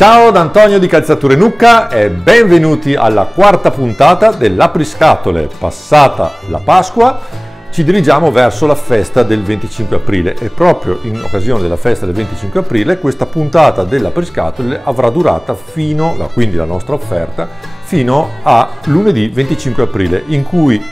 Ciao da Antonio di Calzature Nucca e benvenuti alla quarta puntata dell'Apriscatole. Passata la Pasqua ci dirigiamo verso la festa del 25 aprile e proprio in occasione della festa del 25 aprile questa puntata dell'Apriscatole avrà durata fino, quindi la nostra offerta, fino a lunedì 25 aprile in cui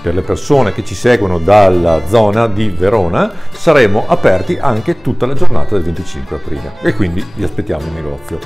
per le persone che ci seguono dalla zona di Verona saremo aperti anche tutta la giornata del 25 aprile e quindi vi aspettiamo in negozio.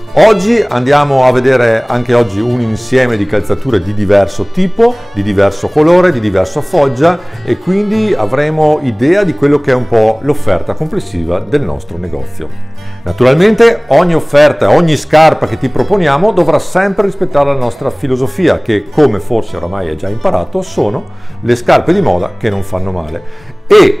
Oggi andiamo a vedere anche oggi un insieme di calzature di diverso tipo, di diverso colore, di diversa foggia e quindi avremo idea di quello che è un po' l'offerta complessiva del nostro negozio. Naturalmente ogni offerta, ogni scarpa che ti proponiamo dovrà sempre rispettare la nostra filosofia che come forse oramai hai già imparato sono le scarpe di moda che non fanno male. E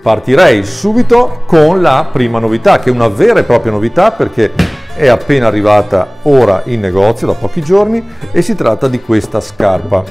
partirei subito con la prima novità che è una vera e propria novità perché è appena arrivata ora in negozio da pochi giorni e si tratta di questa scarpa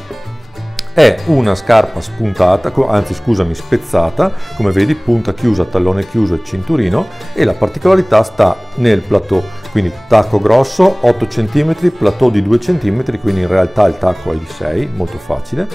è una scarpa spuntata, anzi scusami spezzata, come vedi punta chiusa, tallone chiuso e cinturino e la particolarità sta nel plateau, quindi tacco grosso 8 cm, plateau di 2 cm, quindi in realtà il tacco è di 6, molto facile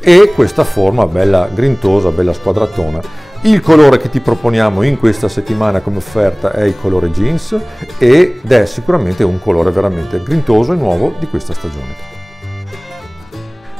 e questa forma bella grintosa, bella squadratona. Il colore che ti proponiamo in questa settimana come offerta è il colore jeans ed è sicuramente un colore veramente grintoso e nuovo di questa stagione.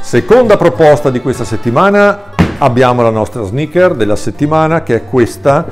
Seconda proposta di questa settimana abbiamo la nostra sneaker della settimana che è questa,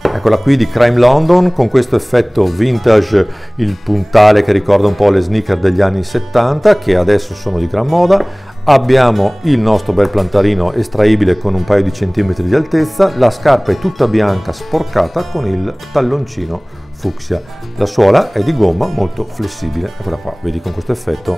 eccola qui di Crime London con questo effetto vintage, il puntale che ricorda un po' le sneaker degli anni 70 che adesso sono di gran moda. Abbiamo il nostro bel plantarino estraibile con un paio di centimetri di altezza, la scarpa è tutta bianca sporcata con il talloncino fucsia. La suola è di gomma molto flessibile, eccola qua, vedi con questo effetto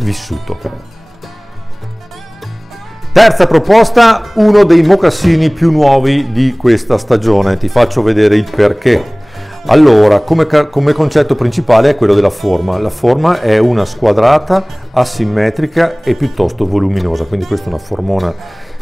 vissuto. Terza proposta, uno dei mocassini più nuovi di questa stagione, ti faccio vedere il perché. Allora, come, come, concetto principale è quello della forma. La forma è una squadrata, asimmetrica e piuttosto voluminosa, quindi questa è una formona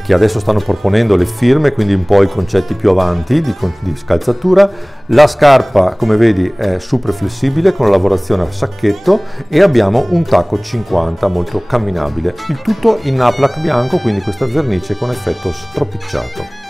che adesso stanno proponendo le firme, quindi un po' i concetti più avanti di, di scalzatura. La scarpa, come vedi, è super flessibile con la lavorazione a sacchetto e abbiamo un tacco 50 molto camminabile. Il tutto in aplac bianco, quindi questa vernice con effetto stropicciato.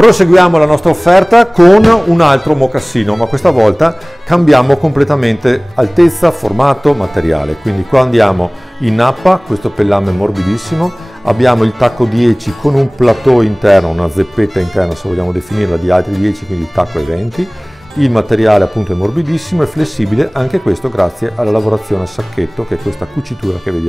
Proseguiamo la nostra offerta con un altro mocassino, ma questa volta cambiamo completamente altezza, formato, materiale. Quindi qua andiamo in nappa, questo pellame morbidissimo, abbiamo il tacco 10 con un plateau interno, una zeppetta interna se vogliamo definirla di altri 10, quindi tacco è 20 il materiale appunto è morbidissimo e flessibile, anche questo grazie alla lavorazione a sacchetto, che è questa cucitura che vedi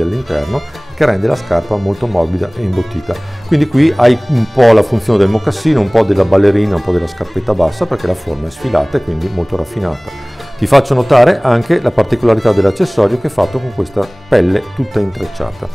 all'interno, che rende la scarpa molto morbida e imbottita. Quindi qui hai un po' la funzione del mocassino, un po' della ballerina, un po' della scarpetta bassa, perché la forma è sfilata e quindi molto raffinata. Ti faccio notare anche la particolarità dell'accessorio che è fatto con questa pelle tutta intrecciata.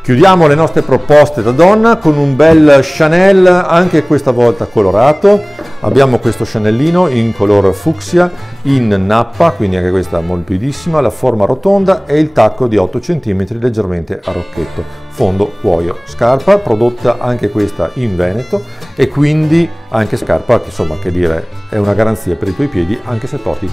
Chiudiamo le nostre proposte da donna con un bel Chanel, anche questa volta colorato. Abbiamo questo Chanelino in colore fucsia, in nappa, quindi anche questa morbidissima, la forma rotonda e il tacco di 8 cm leggermente a rocchetto. Fondo cuoio. Scarpa prodotta anche questa in Veneto e quindi anche scarpa che insomma che dire è una garanzia per i tuoi piedi anche se porti i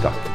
tacchi.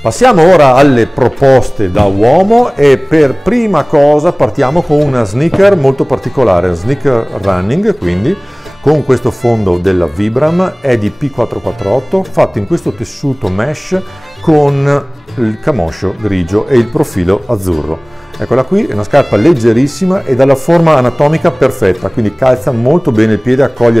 Passiamo ora alle proposte da uomo e per prima cosa partiamo con una sneaker molto particolare, sneaker running quindi con questo fondo della Vibram, è di P448 fatto in questo tessuto mesh con il camoscio grigio e il profilo azzurro. Eccola qui, è una scarpa leggerissima e dalla forma anatomica perfetta, quindi calza molto bene il piede, accoglie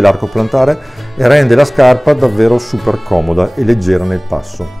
l'arco plantare e rende la scarpa davvero super comoda e leggera nel passo.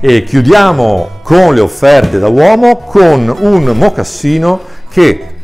E chiudiamo con le offerte da uomo con un mocassino che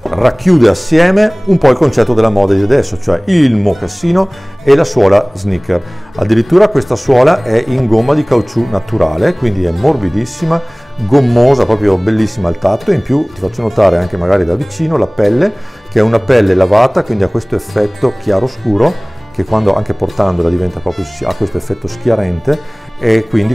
racchiude assieme un po' il concetto della moda di adesso, cioè il mocassino e la suola sneaker. Addirittura questa suola è in gomma di caucciù naturale, quindi è morbidissima, gommosa, proprio bellissima al tatto, in più ti faccio notare anche magari da vicino la pelle, che è una pelle lavata, quindi ha questo effetto chiaro-scuro, che quando anche portandola diventa proprio, ha questo effetto schiarente e quindi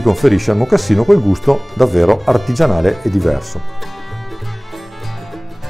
conferisce al mocassino quel gusto davvero artigianale e diverso.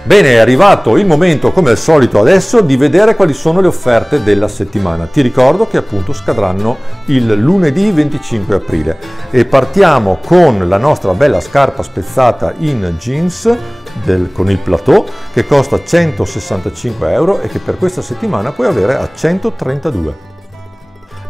Bene, è arrivato il momento, come al solito adesso, di vedere quali sono le offerte della settimana. Ti ricordo che appunto scadranno il lunedì 25 aprile e partiamo con la nostra bella scarpa spezzata in jeans del, con il plateau che costa 165 euro e che per questa settimana puoi avere a 132.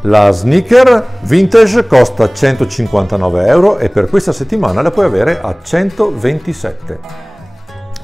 La sneaker vintage costa 159 euro e per questa settimana la puoi avere a 127.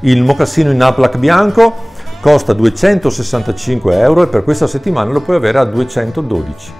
Il mocassino in Aplac bianco costa 265 euro e per questa settimana lo puoi avere a 212.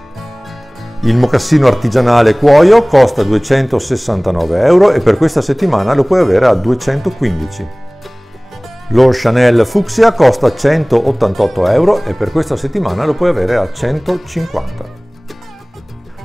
Il mocassino artigianale cuoio costa 269 euro e per questa settimana lo puoi avere a 215. Lo Chanel Fuchsia costa 188 euro e per questa settimana lo puoi avere a 150.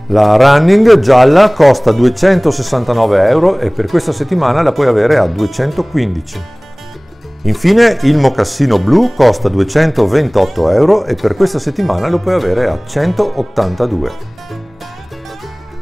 La Running gialla costa 269 euro e per questa settimana la puoi avere a 215. Infine il mocassino blu costa 228 euro e per questa settimana lo puoi avere a 182.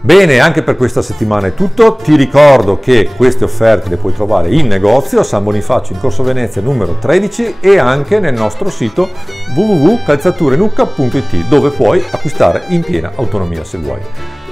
Bene, anche per questa settimana è tutto. Ti ricordo che queste offerte le puoi trovare in negozio a San Bonifacio in Corso Venezia numero 13 e anche nel nostro sito www.calzaturenucca.it dove puoi acquistare in piena autonomia se vuoi.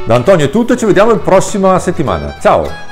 Da Antonio è tutto ci vediamo la prossima settimana. Ciao!